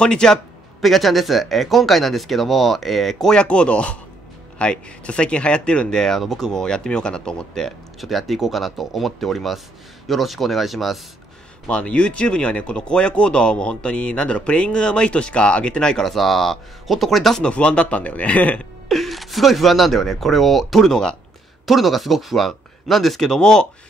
こんにちは、ペガちゃんです。えー今回なんですけども、えー荒野行動。はい。ちょ最近流行ってるんで、あの、僕もやってみようかなと思って、ちょっとやっていこうかなと思っております。よろしくお願いします。まあ、あの、YouTube にはね、この荒野行動もう本当に、なんだろう、プレイングが上手い人しか上げてないからさ、ほんとこれ出すの不安だったんだよね。すごい不安なんだよね、これを撮るのが。撮るのがすごく不安。なんですけども、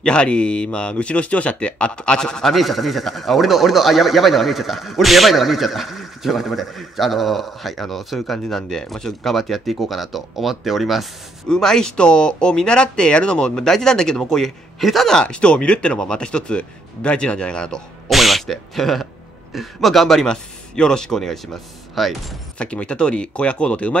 やはり、まあ、うちの視聴者って、あ、あ、ちょ、あ、見えちゃった、見えちゃった。あ、俺の、俺の、あ、やばい、やばいのが見えちゃった。俺のやばいのが見えちゃった。ちょっと待って待って。あの、はい、あの、そういう感じなんで、まあ、ちょっと頑張ってやっていこうかなと思っております。上手い人を見習ってやるのも大事なんだけども、こういう下手な人を見るってのもまた一つ大事なんじゃないかなと思いまして。まあ、頑張ります。よろしくお願いします。はい。さっきも言った通り、荒野行動って上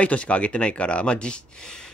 手い人しか上げてないから、まあ、じ、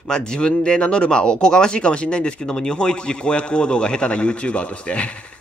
まあ、自分で名乗る、まあ、おこがましいかもしれないんですけども、日本一荒野行動が下手な YouTuber として、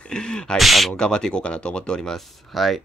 はい、あの、頑張っていこうかなと思っております。はい。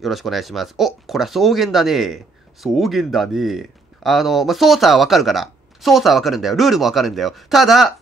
よろしくお願いします。お、これは草原だね。草原だね。あの、まあ、操作はわかるから。操作はわかるんだよ。ルールもわかるんだよ。ただ、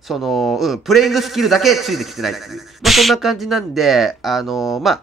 その、うん、プレイングスキルだけついてきてないっていう。まあ、そんな感じなんで、あのまあ、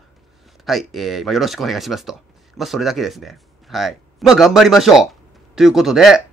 はい、えー、まあ、よろしくお願いしますと。まあ、それだけですね。はい。まあ、頑張りましょうということで、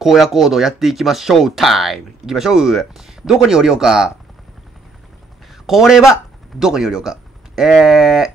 荒野行動やっていきましょう。タイム行きましょう。どこに降りようか。これは、どこに降りようか。え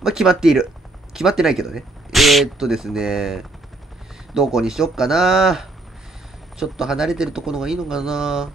ー、まあ、決まっている。決まってないけどね。えー、っとですね、どこにしよっかな。ちょっと離れてるところがいいのかな。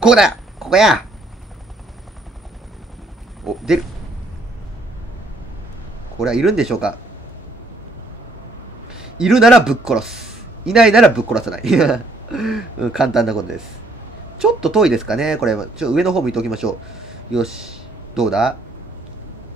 ここだ。ここや。お、出る。これはいるんでしょうか。いるならぶっ殺す。いないならぶっ殺さない。うん、簡単なことです。ちょっと遠いですかねこれ、ちょ上の方向いておきましょう。よし。どうだ？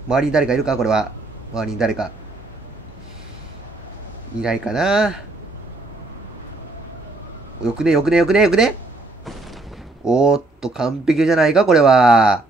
周りに誰かいるか？これは。周りに誰か。いないかな？よくね？よくね？よくね？よくね？おーっと、完璧じゃないか？これは。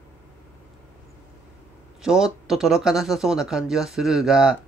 ちょっと届かなさそうな感じはするが、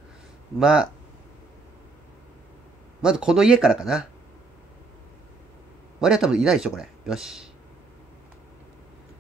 まあ、まずこの家からかな。周りは多分いないでしょ、これ。よし。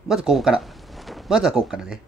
まずここから。まずはここからね。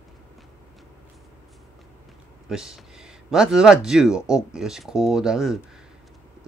よし。まずは銃を。お、よし、高段。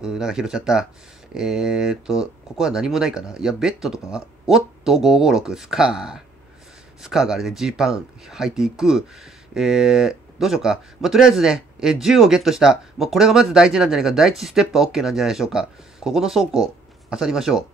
うん、なんか拾っちゃった。えーと、ここは何もないかないや、ベッドとかは？おっと、556、スカー。スカーがあるね、ジーパン履いていく。えー、どうしようか。まあ、とりあえずね、えー銃をゲットした。まあ、これがまず大事なんじゃないか。第一ステップは OK なんじゃないでしょうか。ここの倉庫、漁りましょ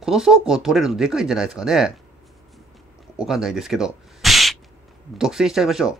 う。この倉庫を取れるのでかいんじゃないですかね。わかんないですけど。独占しちゃいましょ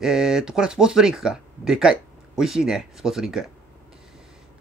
う。えーと、これはスポーツドリンクか。でかい。美味しいね、スポーツドリンク。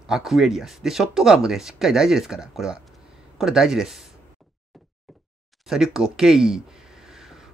アクエリアス。で、ショットガンもね、しっかり大事ですから、これは。これ大事です。さあ、リュック OK。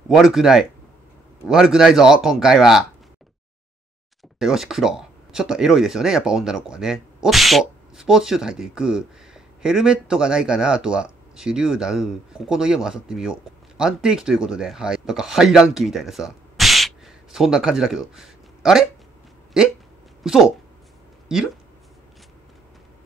悪くない。悪くないぞ、今回は。よし、黒。ちょっとエロいですよね、やっぱ女の子はね。おっと、スポーツシュート履いていく。ヘルメットがないかな、あとは。手榴弾。ここの家も漁ってみよう。安定期ということで、はい。なんか排卵期みたいなさ。そんな感じだけど。あれ？え？嘘いる？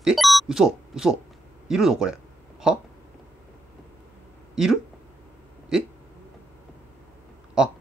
え？嘘嘘いるのこれ。は？いるえあ、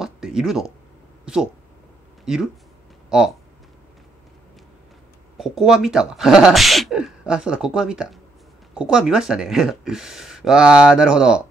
待って、いるの？嘘いる？ああ。ここは見たわ。あ、そうだ、ここは見た。ここは見ましたね。あー、なるほど。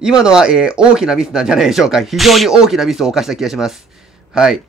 今のは、えー、大きなミスなんじゃないでしょうか。非常に大きなミスを犯した気がします。はい。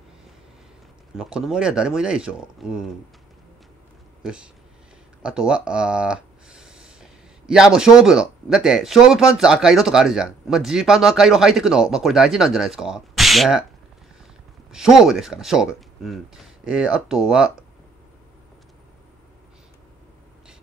まあ、この周りは誰もいないでしょう。うん。よし。あとは、あー。いや、もう勝負の。だって、勝負パンツ赤色とかあるじゃん。まあ、ジーパンの赤色履いてくの、まあ、これ大事なんじゃないですかね。勝負ですから、勝負。うん。えー、あとは、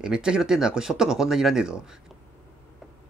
え、めっちゃ拾ってんな。これショットガンこんなにいらねえぞ。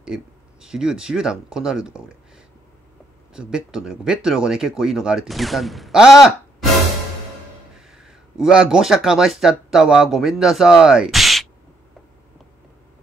え、手榴、手榴弾こんなあるのか、俺。ベッドの横、ベッドの横ね、結構いいのがあるって聞いたんああうわ、5射かましちゃったわ。ごめんなさい。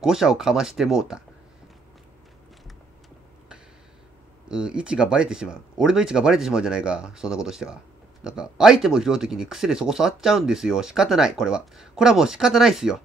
5射をかましてもうた。うん、位置がバレてしまう。俺の位置がバレてしまうんじゃないか。そんなことしては。なんか、アイテムを拾うときに癖でそこ触っちゃうんですよ。仕方ない、これは。これはもう仕方ないっすよ。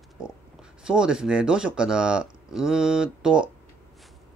そうですね。どうしよっかな。うーんと、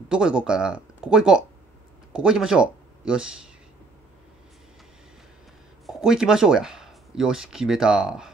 どこ行こうかな。ここ行こう。ここ行きましょう。よし。ここ行きましょうや。よし、決めた。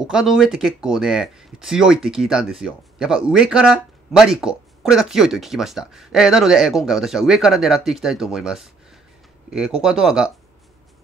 丘の上って結構ね、強いって聞いたんですよ。やっぱ上からマリコ。これが強いと聞きました。えー、なので、えー、今回私は上から狙っていきたいと思います。えー、ここはドアが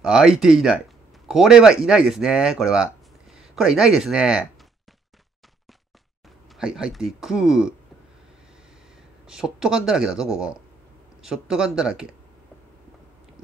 開いていない。これはいないですね。これは。これはいないですね。はい、入っていく。ショットガンだらけだぞ、ここ。ショットガンだらけ。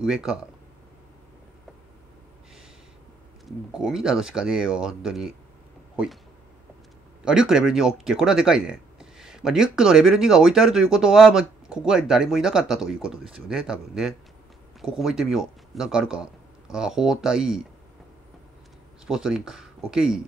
上か。ゴミなのしかねえよ、本当に。ほい。あ、リュックレベル2、オッケー。これはでかいね。まあ、リュックのレベル2が置いてあるということは、まあ、ここは誰もいなかったということですよね、多分ね。ここも行ってみよう。なんかあるかあ、包帯。スポーツドリンク。オッケー。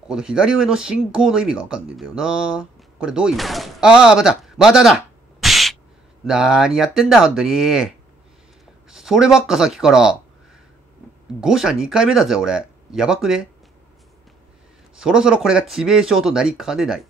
この左上の進行の意味がわかんねえんだよな。これどういう意味ああ、またまただなーにやってんだ、本当に。そればっかさっきから。5社2回目だぜ、俺。やばくね？そろそろこれが致命傷となりかねない。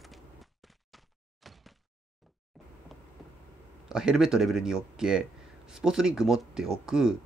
あ、ヘルメットレベル2 OK。スポーツリンク持っておく。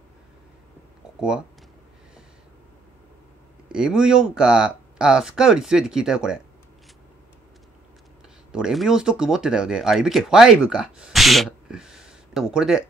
ここは ?M4 か。あ、スカより強いって聞いたよ、これ。俺 M4 ストック持ってたよね。あ、MK5 か。でもこれで、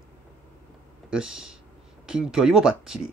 よし。近距離もバッチリ。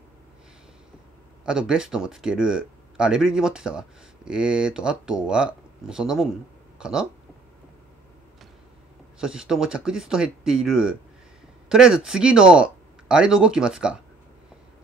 あとベストもつける。あ、レベル2持ってたわ。えーと、あとは、もうそんなもんかな？そして人も着実と減っている。とりあえず次の、あれの動き待つか。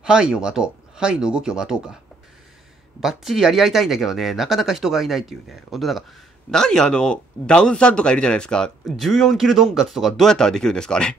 範囲を待とう。範囲の動きを待とうか。バッチリやり合いたいんだけどね、なかなか人がいないっていうね。ほんとなんか、何あの、ダウンさんとかいるじゃないですか。14キルドンカツとかどうやったらできるんですか？あれ。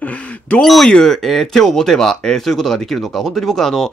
どういう、えー、手を持てば、えー、そういうことができるのか。本当に僕はあの、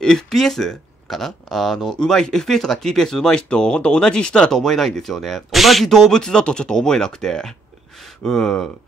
FPS? かな？あの、うまい、FPS とか TPS うまい人、ほんと同じ人だと思えないんですよね。同じ動物だとちょっと思えなくて。うん。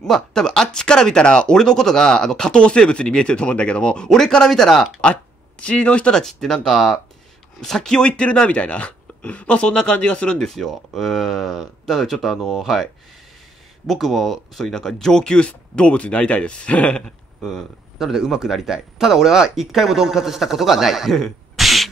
まあ、多分あっちから見たら、俺のことが、あの、下等生物に見えてると思うんだけども、俺から見たら、あっちの人たちってなんか、先を行ってるな、みたいな。まあ、そんな感じがするんですよ。うん。なので、ちょっとあの、はい。僕も、そういうなんか、上級動物になりたいです。うん。なので、上手くなりたい。ただ俺は、一回もドンカツしたことがない。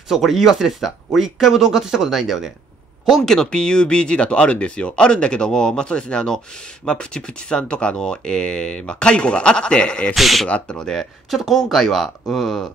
そう、これ言い忘れてた。俺一回もドンカツしたことないんだよね。本家の PUBG だとあるんですよ。あるんだけども、まあそうですね、あの、まあプチプチさんとかの、えー、まあ介護があって、えー、そういうことがあったので、ちょっと今回は、うん、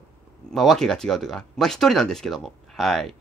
まあわけが違うというか、まあ一人なんですけども、はい。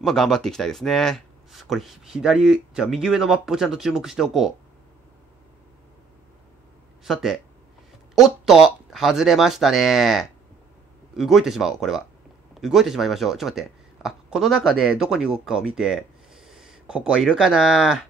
まあ頑張っていきたいですね。これ、左、じゃあ右上のマップをちゃんと注目しておこう。さて、おっと外れましたね。動いてしまおう、これは。動いてしまいましょう。ちょっと待って。あ、この中でどこに動くかを見て、ここいるかな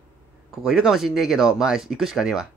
ここいるかもしんねえけど、まあ、行くしかねえわ。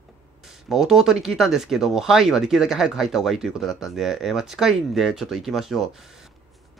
まあ、弟に聞いたんですけども、範囲はできるだけ早く入った方がいいということだったんで、えー、まあ、近いんで、ちょっと行きましょう。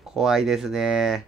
怖いですね。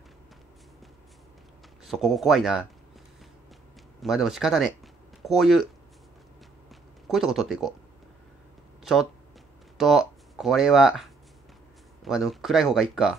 そこも怖いな。まあでも仕方ねこういう、こういうとこ取っていこう。ちょっと、これは、まあでも暗い方がいいか。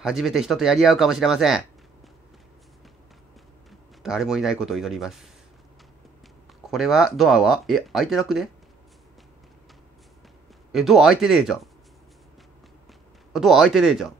初めて人とやり合うかもしれません。誰もいないことを祈ります。これは、ドアは？え、開いてなくね？え、ドア開いてねえじゃん。ドア開いてねえじゃん。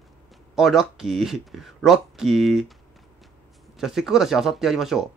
あ、ラッキー。ラッキー。じゃあ、せっかくだし、あさってやりましょ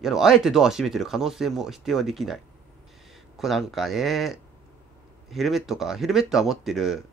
う。いや、でも、あえてドア閉めてる可能性も否定はできない。これなんかね、ヘルメットか。ヘルメットは持ってる。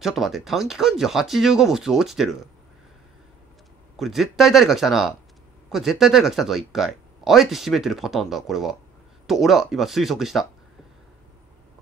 ちょっと待って、短期間中85も普通落ちてる？これ絶対誰か来たな。これ絶対誰か来たぞ、一回。あえて閉めてるパターンだ、これは。と、俺は今推測した。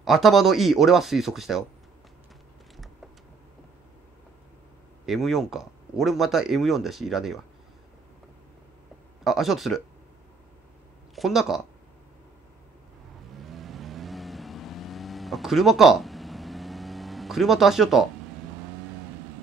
頭のいい俺は推測したよ。M4 か。俺もまた M4 だし、いらねえわ。あ、足音する。こんなか？あ、車か。車と足音。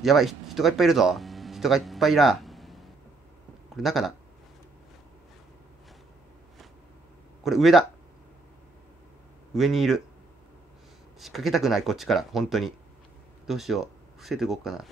やばい、人がいっぱいいるぞ。人がいっぱいいら。これ中だ。これ上だ。上にいる。仕掛けたくない、こっちから。本当に。どうしよう。伏せていこうかな。こ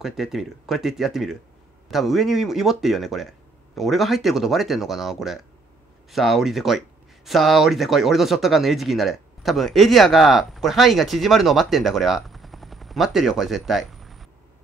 うやってやってみるこうやってやってみる多分上に芋ってるよね、これ。俺が入ってることバレてんのかなこれ。さあ、降りてこい。さあ、降りてこい。俺のショットガンの餌食になれ。多分、エリアが、これ範囲が縮まるのを待ってんだ、これは。待ってるよ、これ絶対。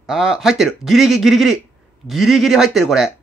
あー、入ってる。ギリギリ、ギリギリ。ギリギリ入ってる、これ。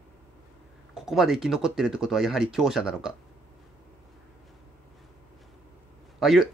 ここまで生き残ってるってことは、やはり強者なのか。あ、いる。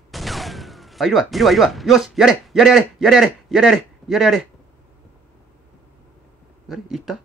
あ、いるわ、いるわ、いるわ。よし、やれ、やれやれ、やれやれ、やれやれ、やれやれ。あれ？行った？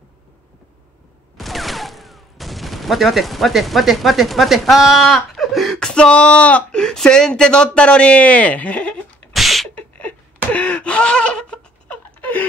待って待って、待って、待って、待って、待って、あーくそー先手取ったのに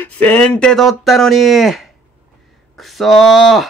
先手取ったのにくそー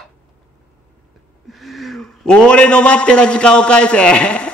俺の待ってた時間を返せ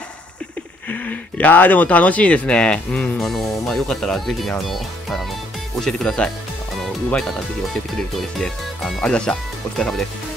いやーでも楽しいですね。うん、あのー、まあ、よかったらぜひね、あの、あの、教えてください。あの、うまい方ぜひ教えてくれると嬉しいです。あの、ありがとうございました。お疲れ様です。